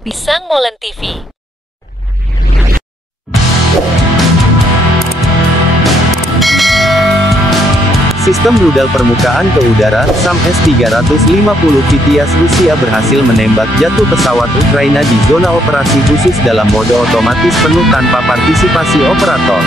Molen TV. Sistem rudal permukaan ke udara, SAM S-350 Vitias Rusia berhasil menembak jatuh pesawat Ukraina di zona operasi khusus dalam mode otomatis penuh tanpa partisipasi operator.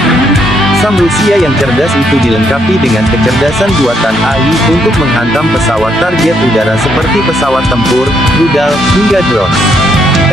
SAM Rusia yang cerdas itu dilengkapi dengan kecerdasan buatan AI untuk menghantam pesawat target udara seperti pesawat tempur, rudal, hingga drone.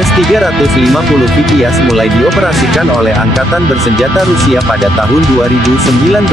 S-350 Vitias mulai dioperasikan oleh Angkatan Bersenjata Rusia pada tahun 2019.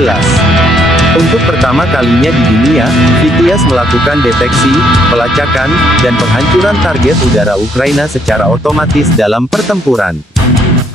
Untuk pertama kalinya di dunia, Vitias melakukan deteksi, pelacakan, dan penghancuran target udara Ukraina secara otomatis dalam pertempuran.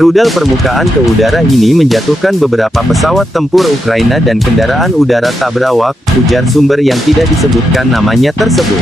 Rudal permukaan ke udara ini menjatuhkan beberapa pesawat tempur Ukraina dan kendaraan udara tak berawak, ujar sumber yang tidak disebutkan namanya tersebut.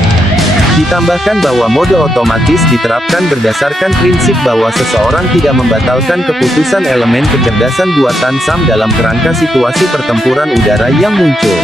Ditambahkan bahwa mode otomatis diterapkan berdasarkan prinsip bahwa seseorang tidak membatalkan keputusan elemen kecerdasan buatan SAM dalam kerangka situasi pertempuran udara yang muncul.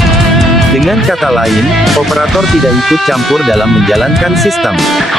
Dengan kata lain, operator tidak ikut campur dalam menjalankan sistem.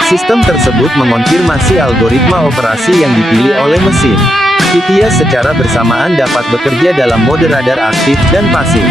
Sistem tersebut mengonfirmasi algoritma operasi yang dipilih oleh mesin. Vitias secara bersamaan dapat bekerja dalam mode radar aktif dan pasif.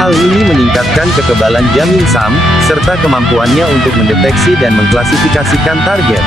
Hal ini meningkatkan kekebalan jamin SAM, serta kemampuannya untuk mendeteksi dan mengklasifikasikan target.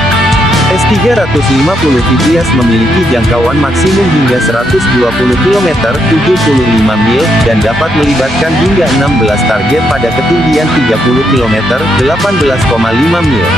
S-350 Vitias memiliki jangkauan maksimum hingga 120 km 75 mil, dan dapat melibatkan hingga 16 target pada ketinggian 30 km 18,5 mil.